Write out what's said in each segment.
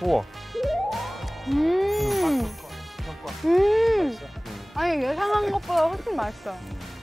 우와. 음. 음. 아니 예상한 것보다 훨씬 맛있어.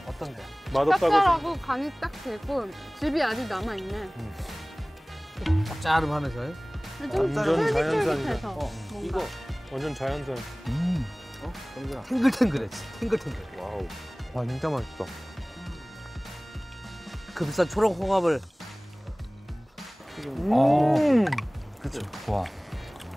어떤데? 맛없다고. 짭짤하고 간이 딱 되고 즙이 아직 남아 있네. 짭짤하면서요? 좀 완전 쫄깃쫄깃해서. 자연산이다. 어, 뭔가. 이거 완전 자연산. 음. 어? 탱글탱글해. 탱글탱글. Wow. 와 진짜 맛있다. 그 비싼 초록 홍합을 어. 그렇죠. 와.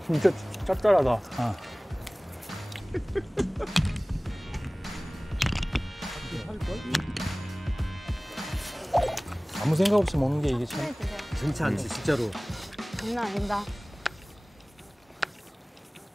진짜 짭짤하다. 아. 아무 생각 없이 먹는 게 이게 참. 네, 드세요. 괜찮지 않지 진짜로. 장난 아니다.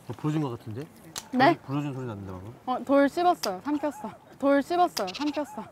어, 부러진 것 같은데? 네? 부러진 소리 났는데 방금? 어, 돌 씹었어요. 삼켰어. 돌 씹었어요. 삼켰어.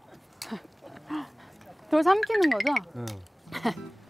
돌 삼키는 거죠? 응.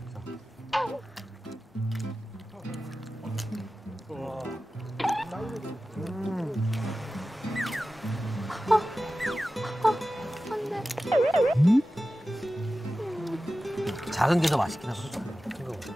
작은 게 더 맛있긴 하거든. 생각보다.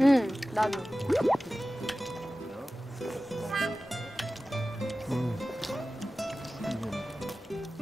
응, 나도.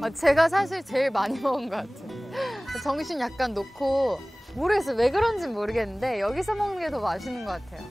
아, 제가 사실 제일 많이 먹은 것 같아요. 정신 약간 놓고 모르겠어요. 왜 그런지 모르겠는데 여기서 먹는 게 더 맛있는 것 같아요.